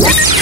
Bye.